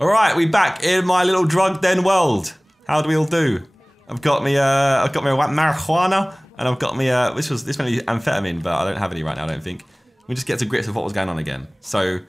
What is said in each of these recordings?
All right, we back in my little drug den world. How do we all do? I've got me, uh, I've got me marijuana, and I've got me, uh, this was, this may amphetamine, but I don't have any right now, I don't think. We just get to grips with what was going on again. So,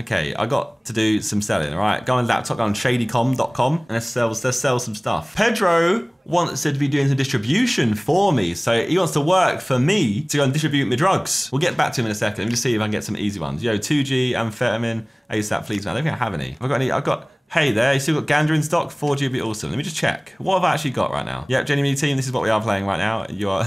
okay, I got to do some selling, all right? Go on laptop, go on shadycom.com, and let's sell, let's sell some stuff. Pedro wants to be doing some distribution for me, so he wants to work for me to go and distribute my drugs. We'll get back to him in a second. Let me just see if I can get some easy ones. Yo, 2G, amphetamine, ASAP, please, man. I don't think I have any. I've got any, I've got, hey there, you still got ganja in stock? 4G would be awesome. Let me just check. What have I actually got right now? Yep, genuinely team, this is what we are playing right now. You are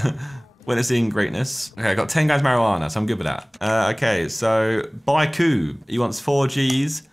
witnessing greatness. Okay, I got 10 guys marijuana, so I'm good with that. Uh, okay, so Baiku, he wants 4Gs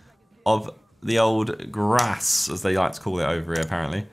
of the old grass, as they like to call it over here, apparently.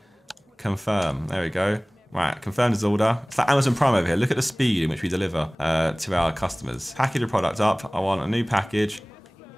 Confirm, there we go. Right, confirmed his order. It's like Amazon Prime over here. Look at the speed in which we deliver uh, to our customers. Package a product up. I want a new package.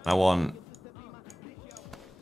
I want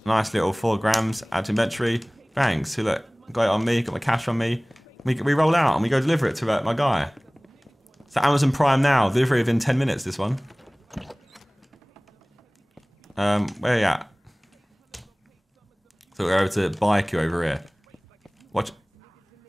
nice little four grams, add to inventory. Bang, see look, got it on me, got my cash on me. We, we roll out and we go deliver it to uh, my guy. So Amazon Prime now, delivery within 10 minutes, this one. Um, where are you at? So we're over to Baiku over here. Watch.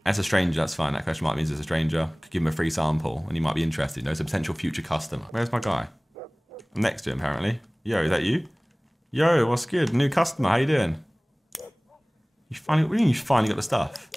That's a stranger, that's fine. That question mark means it's a stranger. Could give him a free sample and he might be interested. Knows a potential future customer. Where's my guy? I'm next to him, apparently. Yo, is that you? Yo, what's good? New customer, how you doing? You finally, what do you mean you finally got the stuff?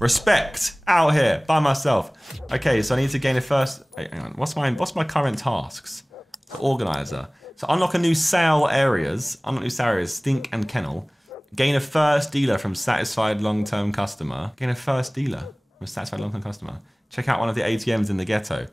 Respect, out here, by myself. Okay, so I need to gain a first, wait, hang on, what's my, what's my current tasks? The organizer. So unlock a new sale areas, unlock new sale areas, stink and kennel. Gain a first dealer from satisfied long-term customer. Gain a first dealer from satisfied long-term customer. Check out one of the ATMs in the ghetto.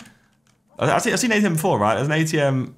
I've seen, I've seen ATM before, right? There's an ATM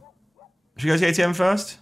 should we go to the ATM first?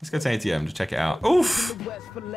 Let's go to ATM to check it out. Oof!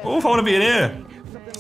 Oof, I want to be in here.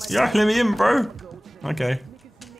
Yeah, let me in, bro. Okay.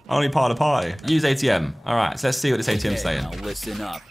Only part of the party. Use ATM. All right, so let's see what this ATM's saying. Now listen up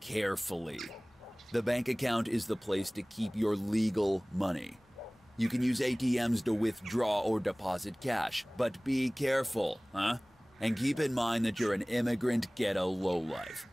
carefully. The bank account is the place to keep your legal money. You can use ATMs to withdraw or deposit cash, but be careful, huh? And keep in mind that you're an immigrant ghetto lowlife.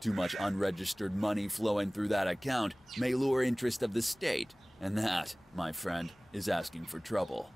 Too much unregistered money flowing through that account may lure interest of the state, and that, my friend, is asking for trouble.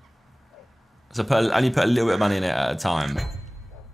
So put, only put a little bit of money in it at a time.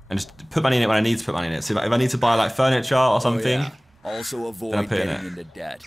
And just put money in it when I need to put money in it. So if I need to buy like furniture or oh, something. Oh, yeah. Also avoid getting in into debt.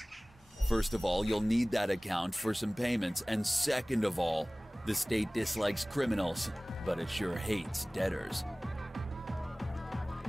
First of all, you'll need that account for some payments. And second of all, the state dislikes criminals, but it sure hates debtors.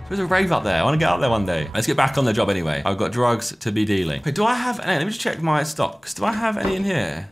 There's a rave up there. I want to get up there one day. Let's get back on the job anyway. I've got drugs to be dealing. Wait, do I have any? Let me just check my stocks. Do I have any in here?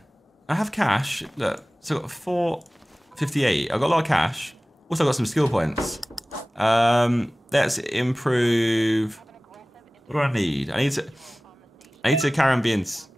I have cash. Look, so I've got 458. I've got a lot of cash. Also got some skill points. Um, let's improve. What do I need? I need to. I need to carry on. Let's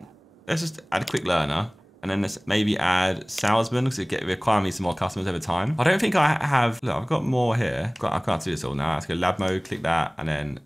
just add a quick learner. And then let's maybe add salesman because it get require me some more customers over time. I don't think I have, look, I've got more here. I can't do this all now. Let's go lab mode, click that, and then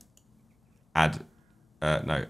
add, uh, no.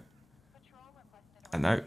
Uh, no.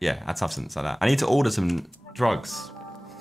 Yeah, add substance like that. I need to order some drugs.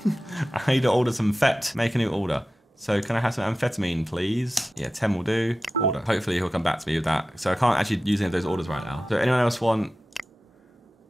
I need to order some FET. Make a new order. So can I have some amphetamine, please? Yeah, 10 will do. Order. Hopefully he'll come back to me with that. So I can't actually use any of those orders right now. So anyone else want...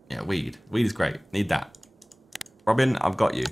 Yeah, weed. Weed is great. Need that. Robin, I've got you.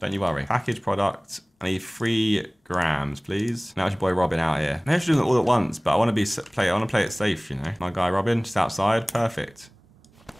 Don't you worry. Package product. I need three grams, please. Now it's your boy Robin out here. I should do it all at once, but I want to be play. I want to play it safe, you know. My guy Robin, just outside. Perfect.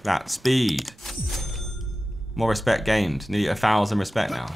That speed. More respect gained. Need a thousand respect now.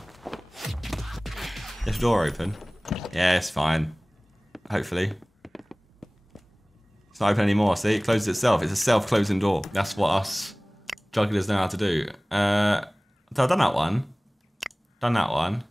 This door open. Yeah, it's fine. Hopefully. It's not open anymore. See, it closes itself. It's a self-closing door. That's what us jugglers know how to do. Uh, I've done that one. Done that one.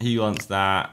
He wants that.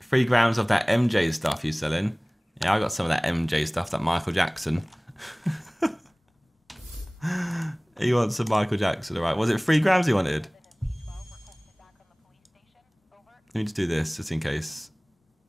Three grams of that MJ stuff he's selling. Yeah, I got some of that MJ stuff, that Michael Jackson. he wants some Michael Jackson, alright. Was it three grams he wanted? Let me just do this, just in case.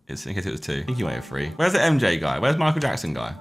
It's in case it was two. I think he wanted three. Where's the MJ guy? Where's Michael Jackson guy?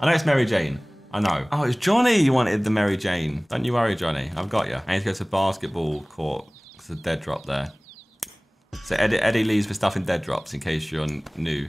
I know it's Mary Jane. I know. Oh, it's Johnny you wanted the Mary Jane. Don't you worry, Johnny. I've got you. I need to go to basketball court. There's a dead drop there. So Eddie, Eddie leaves for stuff in dead drops in case you're new.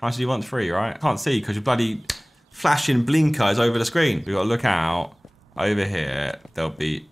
How much do you want? Three, right? I can't see because your bloody flashing blinker is over the screen. We've got to look out over here, there'll be...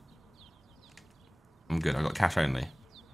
I'm good, I've got cash only.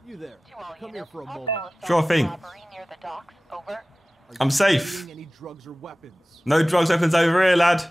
You there. Come here for a moment. Sure thing. robbery near the docks. I'm safe. Any drugs or weapons? No drugs weapons over here, lad.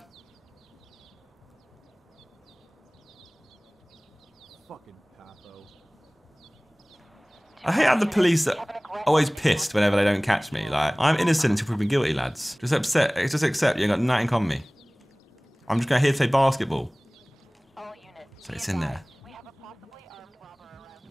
Fucking popo. I hate how the police are always pissed whenever they don't catch me. Like, I'm innocent until proven guilty, lads. Just upset. Just accept you ain't got nothing on me. I'm just going here to play basketball. So it's in there.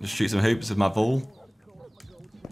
Just shoot some hoops with my ball.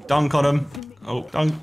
Dunk on him. Oh, dunk.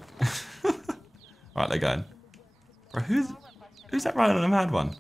right, they're going. Bro, who's, who's that running on a mad one?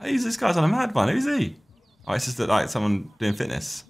Who's this guy's on a mad one? Who's he? Oh, it's just that, like someone doing fitness.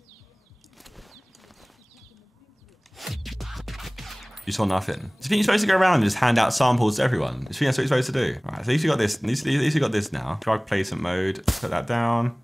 You saw nothing. Do you think you're supposed to go around and just hand out samples to everyone? Do you think that's what you're supposed to do? Right, so at least you got this. At least, at least you got this now. Drug placement mode. Put that down.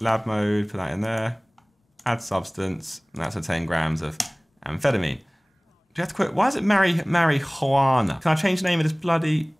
Lab mode. Put that in there. Add substance. And that's for 10 grams of amphetamine. Do you have to quit? Why is it Mary marijuana? Can I change the name of this bloody?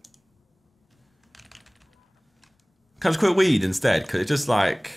Can I just quit weed instead? Because it's just like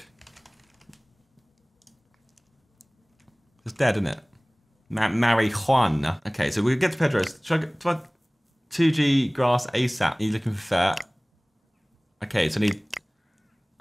it's dead, isn't it? Ma- marijuana. Okay, so we'll get to Pedro's. Should I I, 2G grass ASAP? You looking for fat? Okay, so I need.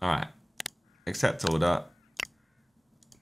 All right. Accept order.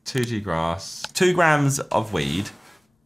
2G grass. Two grams of weed.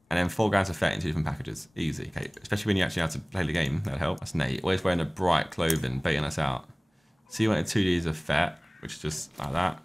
And then four grams of fat in two different packages. Easy. Okay, especially when you actually have to play the game. That'll help. That's Nate. Always wearing a bright clothing, baiting us out. So you wanted two Ds of fat, which is just like that.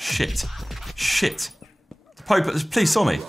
Shit. Shit. The Pope, police saw me.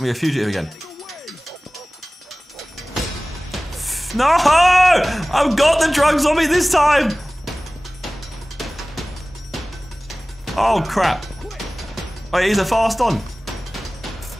I'm a fugitive again. No! I've got the drugs on me this time! Oh, crap. Oh, he's a fast on.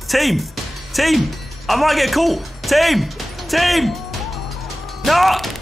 Team! Team! I might get caught! Team! Team! No!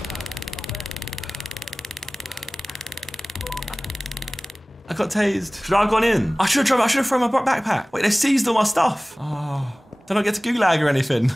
I got tased. Should I have gone in? I should have thrown, I should have thrown my backpack. Wait, they seized all my stuff. Oh, don't I get to gulag or anything?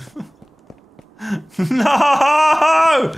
no!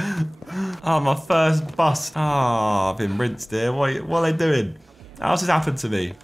Oh, my first bust. Oh, ah, I've been rinsed here. What, what are they doing? How's this happened to me?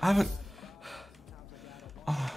I haven't... Oh.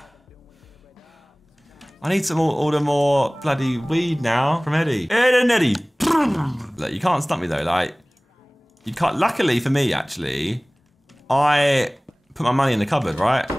I need some more, order more bloody weed now from Eddie. Ed and Eddie. Look, you can't stop me though. Like, you can't. Luckily for me, actually, I put my money in the cupboard, right?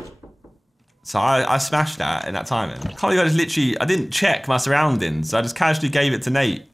So I, I smashed that in that timing. Can't believe I just literally, I didn't check my surroundings. I just casually gave it to Nate.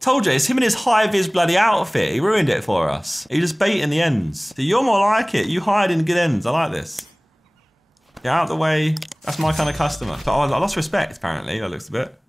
Told you, it's him in his high-vis bloody outfit. He ruined it for us. He just bait in the ends. So you're more like it. You hide in good ends. I like this. Get out the way. That's my kind of customer. So I I lost respect, apparently, that looks a bit.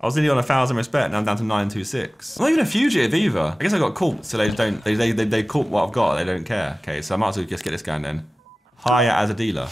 I was nearly on a thousand respect, now I'm down to 926. I'm not even a fugitive either. I guess I got caught, so they don't, they, they, they, they caught what I've got, they don't care. Okay, so I might as well just get this going then. Hire as a dealer.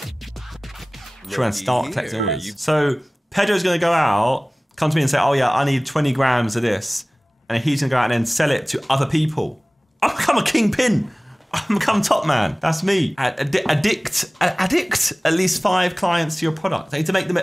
Try and start collecting orders. you- So Pedro's gonna go out, come to me and say, oh yeah, I need 20 grams of this. And he's gonna go out and then sell it to other people. I've become a kingpin. I've become top man. That's me. Ad- addi- addict, addict at least five clients to your product. I need to make them,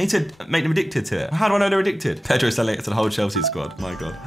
I need to make them addicted to it. How do I know they're addicted? Pedro's selling it to the whole Chelsea squad. My God,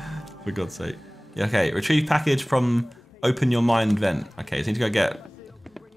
for God's sake. Yeah, okay, retrieve package from open your mind vent. Okay, so I need to go get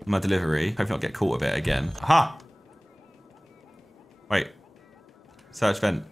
my delivery. Hopefully not get caught with it again. Aha! Wait. Search vent.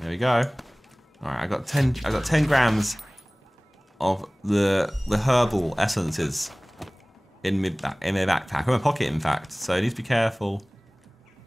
There we go. Alright, I got ten I got ten grams of the the herbal essences in my in my backpack. In my pocket in fact. So I need to be careful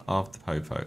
of the popo.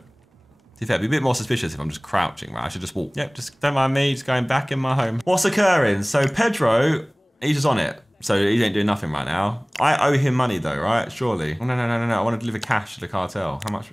To be fair, it'd be a bit more suspicious if I'm just crouching, right? I should just walk. Yep, just don't mind me, just going back in my home. What's occurring? So Pedro, he's just on it. So he ain't doing nothing right now. I owe him money though, right? Surely. Oh, no, no, no, no, no. I want to deliver cash to the cartel. How much?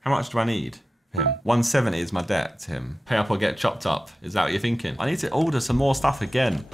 How much do I need for him? 170 is my debt to him. Pay up or get chopped up. Is that what you're thinking? I need to order some more stuff again.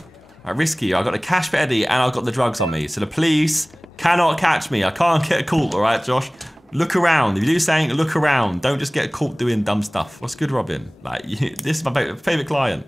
Right, risky. I've got the cash for Eddie and I've got the drugs on me. So the police cannot catch me. I can't get caught, all right, Josh? Look around. If you do something, look around. Don't just get caught doing dumb stuff. What's good, Robin? Like, this is my favorite client.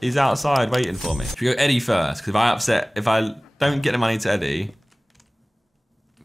He's outside waiting for me. Should we go Eddie first? Because if I upset, if I don't get the money to Eddie,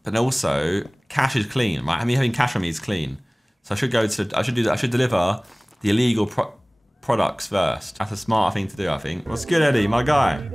but also cash is clean, right? I mean, having cash on me is clean. So I should go to, I should do that. I should deliver the illegal pro products first. That's a smart thing to do, I think. What's good, Eddie, my guy?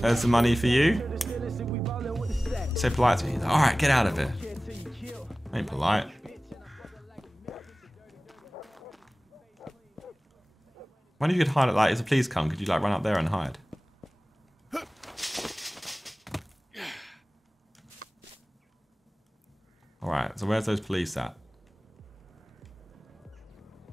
There's the money for you. So polite to me. All right, get out of here. Ain't polite. Wonder if you could hide it like, if the police come, could you like run up there and hide? Alright, so where's those police at?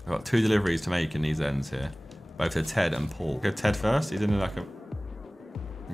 I've got two deliveries to make in these ends here. Both to Ted and Paul. Go Ted first. He's in like a...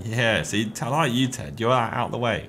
Yeah, see, I like you, Ted. You're out of the way.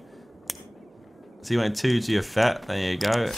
So you went two to your fet. There you go.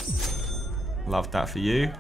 Love that for you.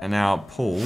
And now Paul.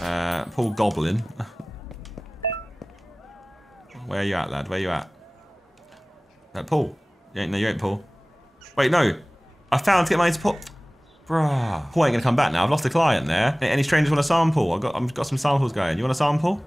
Uh, Paul Goblin. Where are you at, lad? Where are you at? That Paul. You ain't, no, you ain't Paul. Wait, no. I found to get money to Paul. Bruh. Paul ain't gonna come back now. I've lost a client there. Any strangers want a sample? I've got, I've got some samples going. You want a sample?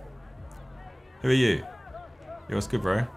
Who are you? Yo, what's good, bro?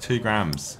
Two grams.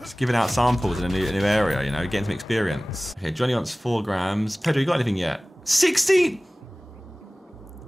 Just giving out samples in a new, a new area, you know, getting some experience. Okay, Johnny wants four grams. Pedro, you got anything yet? 16!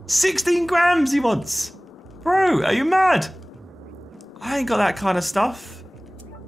16 grams he wants! Bro, are you mad? I ain't got that kind of stuff.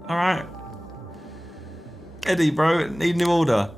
Alright. Eddie, bro, need new order.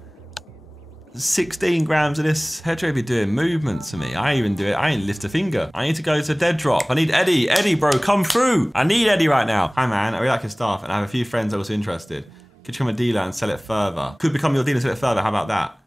16 grams of this. Pedro be doing movements to me. I even do it. I ain't lift a finger. I need to go to dead drop. I need Eddie. Eddie, bro, come through. I need Eddie right now. Hi, man. I really like your stuff, and I have a few friends that also interested. Could you become a dealer and sell it further? Could become your dealer and sell it further. How about that?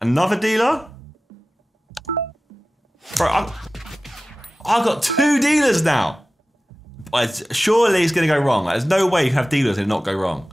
Another dealer? Bro, I've, I've got two dealers now. Surely it's going to go wrong. Like, there's no way you have dealers and not go wrong.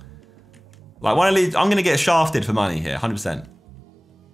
Like, one of these, I'm going to get shafted for money here, 100%.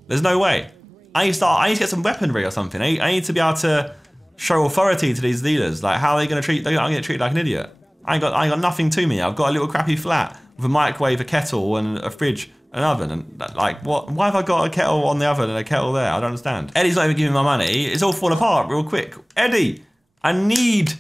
There's no way. I need to start. I need to get some weaponry or something. I, I need to be able to show authority to these leaders. Like, how are they going to treat? I'm going to get treated like an idiot. I ain't got. I ain't got nothing to me. I've got a little crappy flat with a microwave, a kettle, and a fridge, an oven, and like, what? Why have I got a kettle on the oven and a kettle there? I don't understand. Eddie's not even giving me my money. It's all falling apart real quick. Eddie, I need.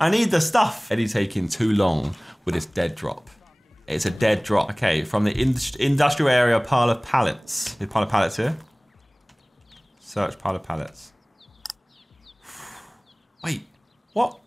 I need the stuff. Eddie taking too long with this dead drop. It's a dead drop. Okay, from the indust industrial area, pile of pallets. A pile of pallets here. Search pile of pallets. Wait, what?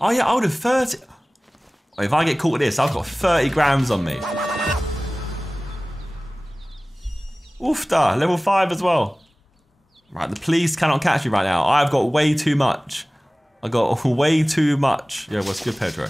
Oh yeah, I would have 30. If I get caught with this, I've got 30 grams on me. Oofda, level 5 as well. Right, the police cannot catch me right now. I've got way too much. I got way too much. Yeah, what's good, Pedro?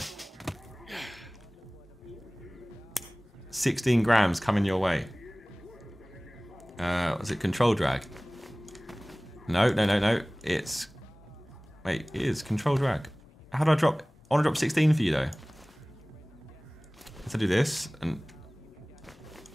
16 grams coming your way. Uh, was it control drag? No, no, no, no. It's... Wait, it is control drag. How do I drop... I want to drop 16 for you, though. Let's do this, and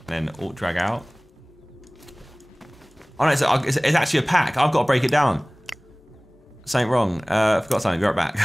then alt drag out. Oh, no, it's, it's, actually a pack. I've got to break it down. Something wrong. Uh, I forgot something. Be right back.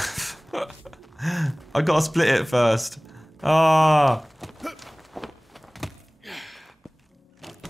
I've got to split it first. Ah. Oh.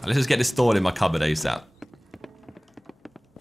Let's just get this stored in my cupboard ASAP.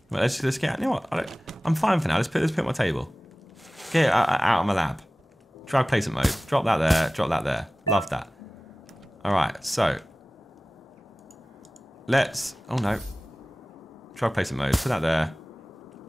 Well, let's let's get. You know what? I I'm fine for now. Let's put let's put my table. Get out, of my lab. Drag placement mode. Drop that there. Drop that there. Love that. All right. So let's. Oh no. Drag placement mode. Put that there.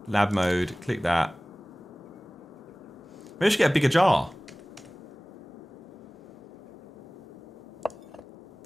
Lab mode. Click that. Maybe should get a bigger jar.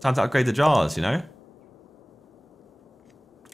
Time to upgrade the jars, you know?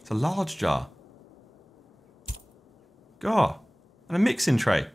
It's a large jar. God. And a mixing tray.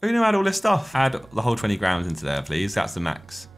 Who knew I had all this stuff? Add the whole 20 grams into there, please. That's the max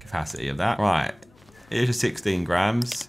capacity of that. Right. Here's your 16 grams.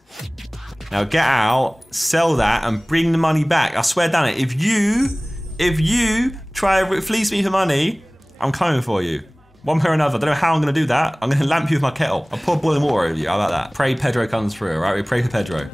Now get out, sell that, and bring the money back. I swear down it. If you, if you try to fleece me for money, I'm coming for you. One way or another. I don't know how I'm going to do that. I'm going to lamp you with my kettle. I'll pour boiling water over you. How about that? Pray Pedro comes through, all right? We pray for Pedro.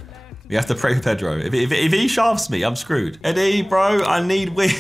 We have to pray for Pedro. If, if, if he shafts me, I'm screwed. Eddie, bro, I need weed.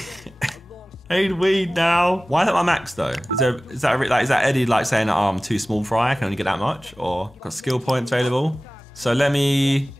I need weed now. Why is that my max though? Is there is that like is that Eddie like saying oh, I'm too small fry? I can only get that much? Or got skill points available? So let me.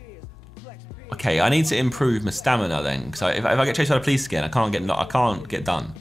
Okay, I need to improve my stamina then. So if, if I get chased by the police again, I can't get I can't get done.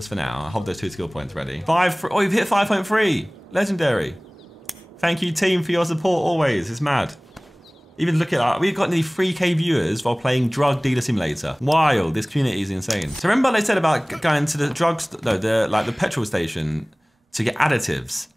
Just for now, I hold those two skill points ready. Five. Oh, you've hit 5.3. Legendary. Thank you, team, for your support always. It's mad. Even look at that. We've got nearly 3k viewers while playing Drug Dealer Simulator. Wild. This community is insane. So remember they said about going to the drugs, no, the like the petrol station to get additives.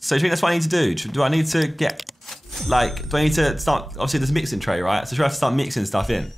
So do you think that's what I need to do? Do I need to get like? Do I need to start? Obviously, there's a mixing tray, right? So do I have to start mixing stuff in?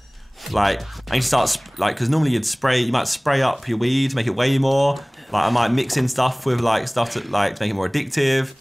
Like I need to start like because normally you'd spray, you might spray up your weed to make it way more. Like I might mix in stuff with like stuff to like to make it more addictive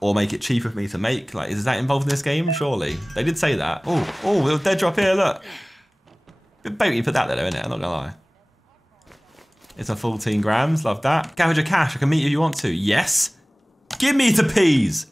or make it cheaper for me to make. Like, is that involved in this game? Surely. They did say that. Oh, oh, little dead drop here, look. Bit put that there, though, innit? I'm not gonna lie. It's a 14 grams, love that. Gouge of cash, I can meet you if you want to. Yes. Give me the peas.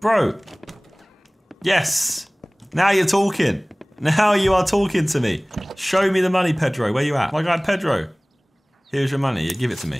Bro. Yes. Now you're talking. Now you are talking to me. Show me the money, Pedro. Where you at? My guy, Pedro. Here's your money. Give it to me.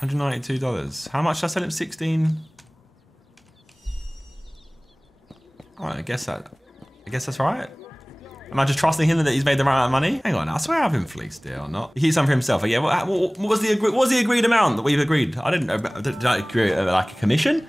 $192. How much did I sell him? 16? Alright, I guess that I guess that's right. Am I just trusting him that he's made the right amount of money? Hang on, I swear I've been fleeced here or not. He keeps something for himself. Yeah, what, what, what was the what was the agreed amount that we've agreed? I didn't know. Did I agree uh, like a commission?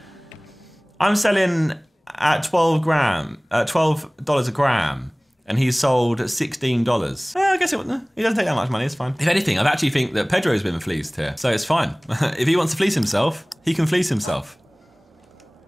I'm selling at 12 gram, uh, $12 a gram. And he's sold $16. Uh, I guess it, he doesn't take that much money, it's fine. If anything, I actually think that Pedro's been fleeced here. So it's fine. if he wants to fleece himself, he can fleece himself.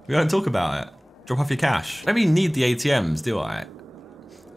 We don't talk about it. Drop off your cash. I don't really need the ATMs, do I?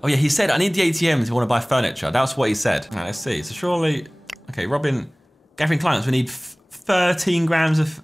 Oh yeah, he said, I need the ATMs if you want to buy furniture. That's what he said. Right, let's see. So surely, okay, Robin, gathering clients, we need 13 grams of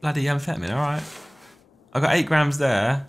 bloody amphetamine, all right. I've got eight grams there.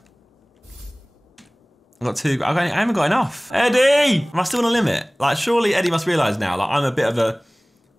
I've got two, I've got, I haven't got enough. Eddie, am I still on a limit? Like, surely Eddie must realize now, like, I'm a bit of a,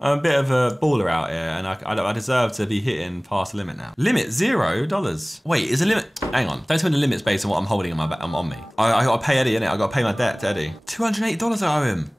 I'm a bit of a baller out here, and I, I, I deserve to be hitting past the limit now. Limit zero dollars. Wait, is a limit? Hang on. Don't tell me the limit's based on what I'm holding on my on, on me. I, I gotta pay Eddie, innit? I gotta pay my debt to Eddie. Two hundred eight dollars I owe him.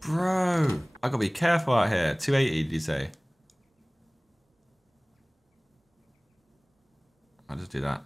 Bro, I gotta be careful out here. Two eighty, did you say? I'll just do that.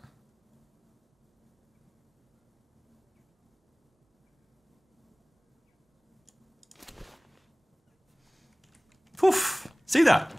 Poof. See that?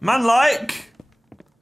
Man like.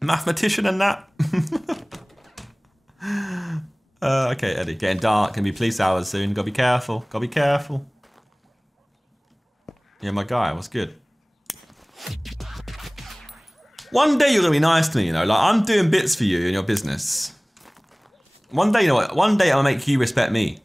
Mathematician and that. uh, okay, Eddie. Getting dark. Gonna be police hours soon. Gotta be careful. Gotta be careful. Yeah, my guy. What's good? One day you're gonna be nice to me, you know. Like I'm doing bits for you in your business. One day, you know what? One day I'll make you respect me.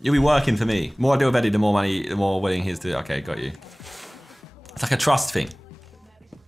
You'll be working for me. The more I do with Eddie, the more money, the more willing he is to. Okay, got you. It's like a trust thing.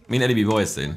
Me and Eddie be boys soon.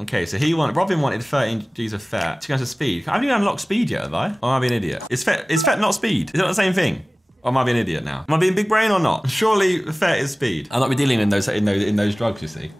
Okay, so he wanted, Robin wanted 13 G's of fat. Two guys of speed. I haven't even unlocked speed yet, have I? Or am I being an idiot? Is fat, is fat not speed? Is it not the same thing? Or am I being an idiot now? Am I being big brain or not? Surely fat is speed. I'm not be dealing in those in those in those drugs, you see.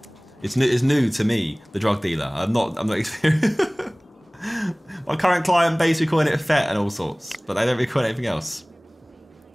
It's new, it's new to me, the drug dealer. I'm not I'm not experienced. My current client base, we calling it FET and all sorts, but they don't record anything else.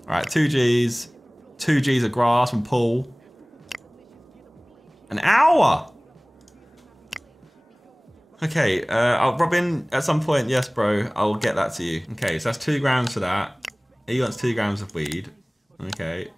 All right, two G's, two G's of grass from Paul. An hour. Okay, uh, I'll, Robin, at some point, yes, bro, I'll get that to you. Okay, so that's two grams for that. He wants two grams of weed. Okay.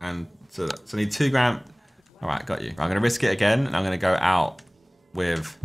And so, so I need two gram. All right, got you. I'm gonna risk it again, and I'm gonna go out with.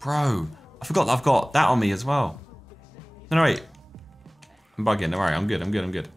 Bro, I forgot I've got that on me as well. No, no, wait. I'm bugging. Don't worry. I'm good. I'm good. I'm good.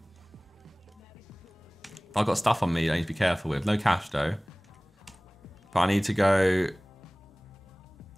I've got stuff on me I need to be careful with. No cash though. But I need to go.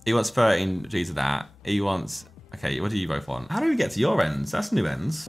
He wants 13 G's of that. He wants. Okay, what do you both want? How do we get to your ends? That's new ends.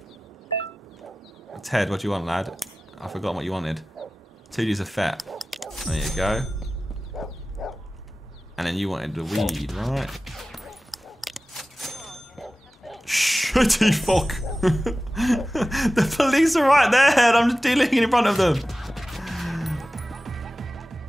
Ted, what do you want, lad? I've forgotten what you wanted. Two G's of fat. There you go. And then you wanted the weed, right? Shitty fuck. the police are right there and I'm just dealing in front of them.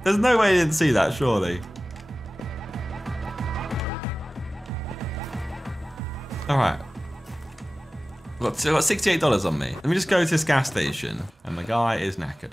There's no way you didn't see that, surely. Alright. I've got, I've got $68 on me. Let me just go to this gas station. And the guy is knackered.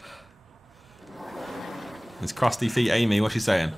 His crusty feet Amy, what's she saying?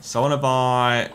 So I want to buy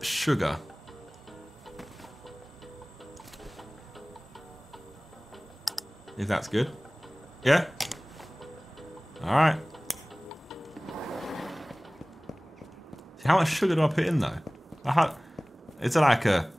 sugar. If that's good. Yeah. All how much sugar do I put in though? Is it like a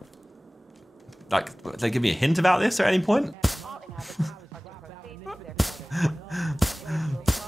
like they give me a hint about this at any point?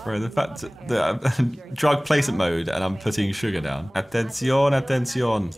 Bro, the fact that uh, drug placement mode and I'm putting sugar down. Atención, atención.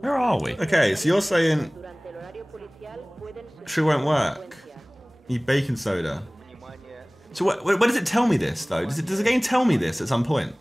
Where are we? Okay, so you're saying sugar won't work. Need baking soda. So what, what does it tell me this though? Does, it, does the game tell me this at some point?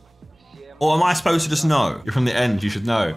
Or am I supposed to just know? You're from the end, you should know.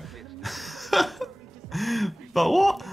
but what?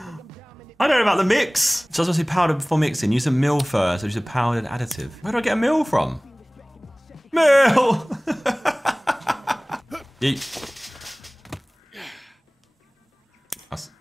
I don't know about the mix. So I was supposed to powder before mixing. Use a mill first, or use a powdered additive. Where do I get a mill from? Mill! Yeet.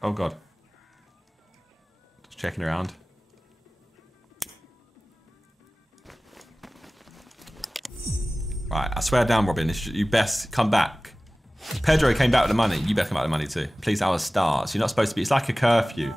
Oh god. Just checking around. Right, I swear down, Robin. You best come back. Pedro came back with the money. You better come back with the money too. Please, hours starts. You're not supposed to be. It's like a curfew.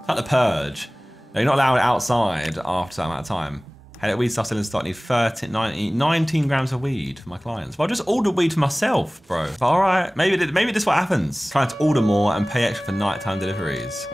It's like the purge. No, you're not allowed outside after that amount of time. Hey, that weed stuff still in stock. Need 13, 19, 19 grams of weed for my clients. Well, I just ordered weed for myself, bro. But all right, maybe maybe this is what happens. Trying to order more and pay extra for nighttime deliveries.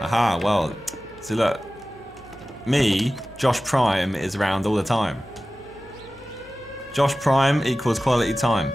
Aha, well, see look, me, Josh Prime, is around all the time. Josh Prime equals quality time.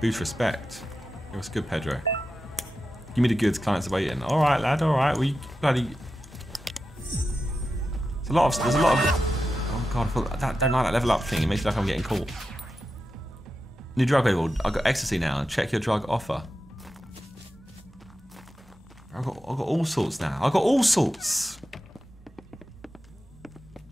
Boost respect. It was good, Pedro. Give me the goods, clients are waiting. All right, lad. All right. We bloody. There's a lot of. There's a lot of. Oh god, I don't like that level up thing. It makes me like I'm getting caught. New drug available. I've got ecstasy now. Check your drug offer. I got. I've got all sorts now. I've got all sorts.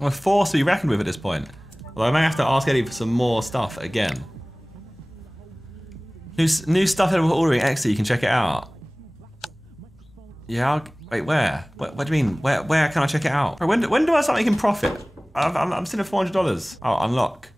I'm forced to be reckoned with at this point. Although I may have to ask Eddie for some more stuff again. New, new stuff that we're ordering, Exy, you can check it out. Yeah, I'll, wait, where? What, what do you mean? Where where can I check it out? When, when do I start making profit? I've, I'm, I'm still at $400. Oh, unlock.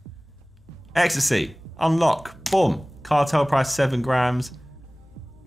Ecstasy. Unlock. Boom. Cartel price, seven grams.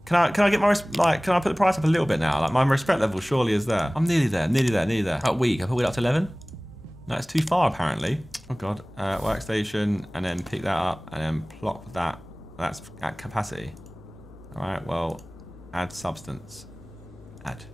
Can I can I get my like can I put the price up a little bit now? Like my respect level surely is there. I'm nearly there, nearly there, nearly there. About week, I put it up to 11. No, it's too far apparently. Oh god. Uh, workstation, and then pick that up, and then plop that. That's at capacity. All right. Well, add substance. Add.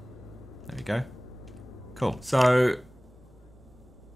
There we go. Cool. So,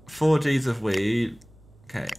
four G's of weed. Okay.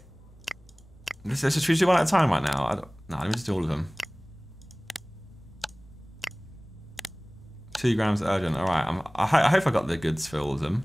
Let's, let's just choose one at a time right now. I don't, no, let me just do all of them. Two grams urgent. All right. I'm, I, ho- I hope I got the goods for all of them.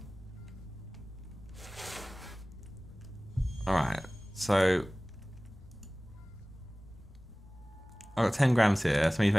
All right. So I got 10 grams here. So make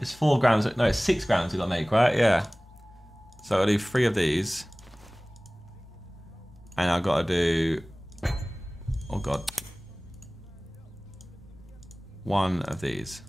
it's four grams. No, it's six grams we got to make, right? Yeah. So I'll do three of these, and I've got to do. Oh god. One of these.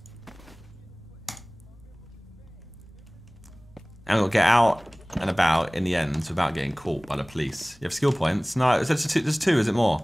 And we'll get out and about in the end without getting caught by the police. You have skill points? No, just two, there's two, is it more?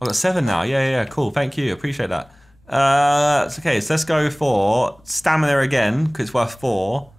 I've got seven now. Yeah, yeah, yeah, cool. Thank you. Appreciate that. Uh, it's okay, so let's go for stamina again, because it's worth four.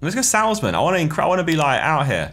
Let's go salesman. I want to I want to be like out here.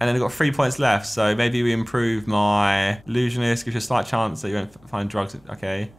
And then I've got three points left, so maybe we improve my illusionist, gives you a slight chance that you won't find drugs. Okay.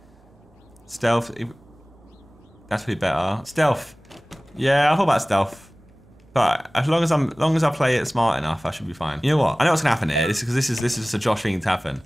Stealth. That's probably better. Stealth. Yeah, I thought about stealth. But as long as I'm, as long as I play it smart enough, I should be fine. You know what? I know what's gonna happen here. This is because this is this is just a Josh thing to happen.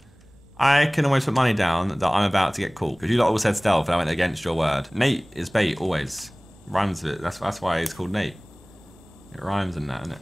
I can always put money down that I'm about to get caught because you lot all said stealth and I went against your word. Nate is bait always. Rhymes with it. That's that's why he's called Nate. It rhymes in that, isn't it?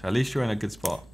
So at least you're in a good spot.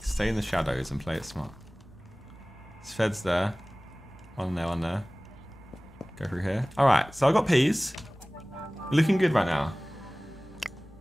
Stay in the shadows and play it smart. Fed's there. One there, one there. Go through here. Alright, so I got peas. Looking good right now.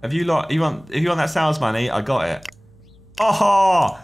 Have you lot, you want, if you want that sales money, I got it. Oh,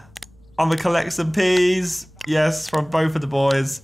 I'm gonna collect some peas. Yes, from both of the boys.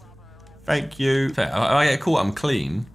Thank you. Fair. I get caught, I'm clean.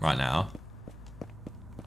Right now.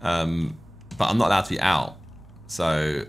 Um, but I'm not allowed to be out. So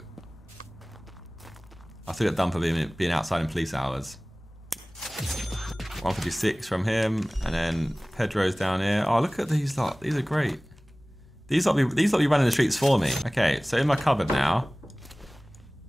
I still get done for being, being outside in police hours. 156 from him, and then Pedro's down here. Oh, look at these lot. These are great. These lot be these lot be running the streets for me. Okay, so in my cupboard now,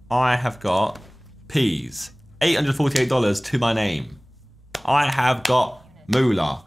I have got peas. $848 to my name. I have got moolah.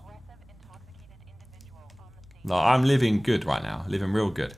No, I'm living good right now. Living real good.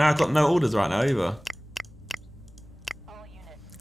And I've got no orders right now either.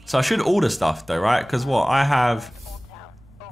So I should order stuff though, right? Because what? I have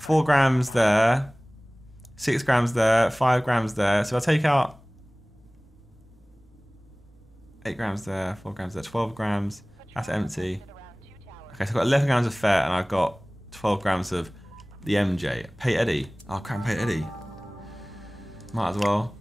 four grams there, six grams there, five grams there. So I take out eight grams there, four grams there, 12 grams. That's empty. Okay, so I've got 11 grams of fat and I've got 12 grams of the MJ. Pay Eddie. Oh, crap, pay Eddie. Might as well.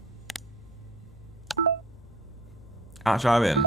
Outdrive him.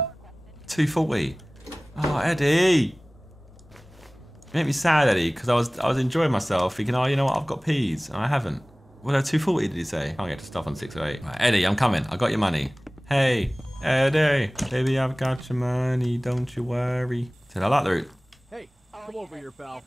240. Oh, Eddie. You make me sad, Eddie, because I was I was enjoying myself, thinking, oh, you know what, I've got peas, and I haven't. What, uh, 240 did he say? Can't get to stuff on 608. Right, Eddie, I'm coming. I got your money. Hey, Eddie. Baby, I've got your money, don't you worry. Said I like the route. Hey, come over here, pal.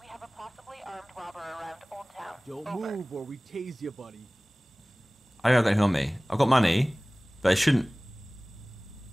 We have a possibly armed robber around Old Town. Don't Over. move or we tase you, buddy. I don't have anything on me. I've got money, but I shouldn't.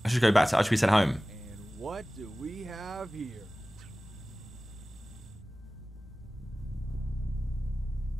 I should go back to. I should be sent home. And what do we have here?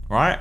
Right?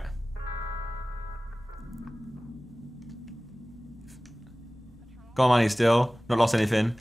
Got money still. Not lost anything.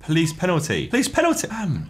Police penalty. Police penalty. Um.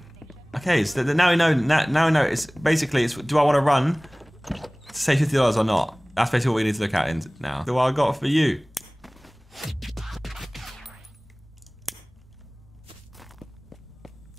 Okay, so now we know. Now, now we know. It's basically. It's. Do I want to run? To say fifty dollars or not? That's basically what we need to look at in now. So what I got for you.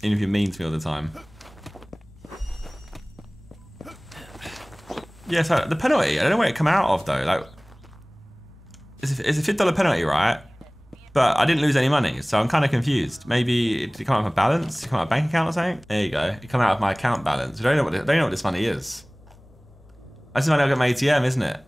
Even if you're mean to me all the time. Yeah, so the penalty, I don't know where it come out of though. Like, it's a, it's a fifty dollar penalty, right? But I didn't lose any money, so I'm kind of confused. Maybe it come out of my balance? It come out of bank account or something? There you go. It come out of my account balance. I don't know what don't know what this money is. That's the money I got my ATM, isn't it?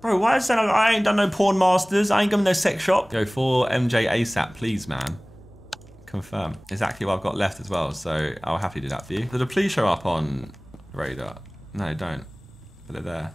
Bro, why is that? I ain't done no porn masters. I ain't done no sex shop. Go for MJ ASAP, please, man. Confirm. Exactly what I've got left as well, so I'll happily do that for you. Did the police show up on radar? No, don't. But they're there.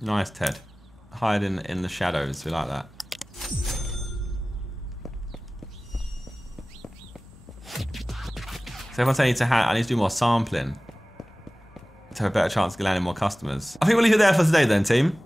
Nice, Ted. Hide in, in the shadows. We like that. So saying I to I need to do more sampling to have a better chance of landing more customers. I think we'll leave it there for today then, team.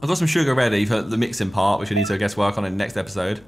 I've got some sugar ready for the mixing part, which we need to, I guess, work on in the next episode.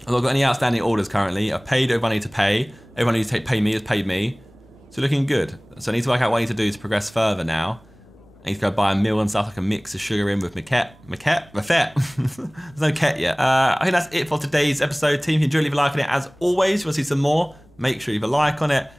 I've not got any outstanding orders currently. I've paid everyone I to pay. Everyone who needs to pay me has paid me. So looking good. So I need to work out what I need to do to progress further now. I need to go buy a mill and stuff. I can mix the sugar in with Maquette. Maquette? Mafette. There's no ket yet. Uh, I think that's it for today's episode. Team, if you enjoyed, leave a like on it. As always, if you want to see some more, make sure you leave a like on it.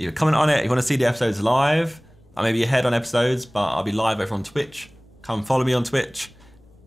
Leave a comment on it. If you want to see the episodes live, I may be ahead on episodes, but I'll be live over on Twitch. Come follow me on Twitch.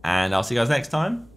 And I'll see you guys next time.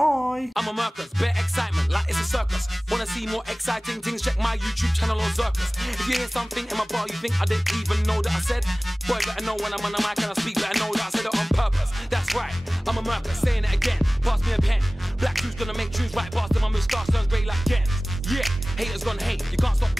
Goodbye. I'm a Mercus, bare excitement, like it's a circus. Wanna see more exciting things? Check my YouTube channel or Circus. If you hear something in my bar you think I didn't even know that I said, boy, better know when I'm on the mic and I speak, better know that I said it on purpose. That's right, I'm a Mercus, saying it again. Pass me a pen. Black tunes gonna make tunes right past them. My moustache turns grey like Ken. Yeah, haters gonna hate. You can't stop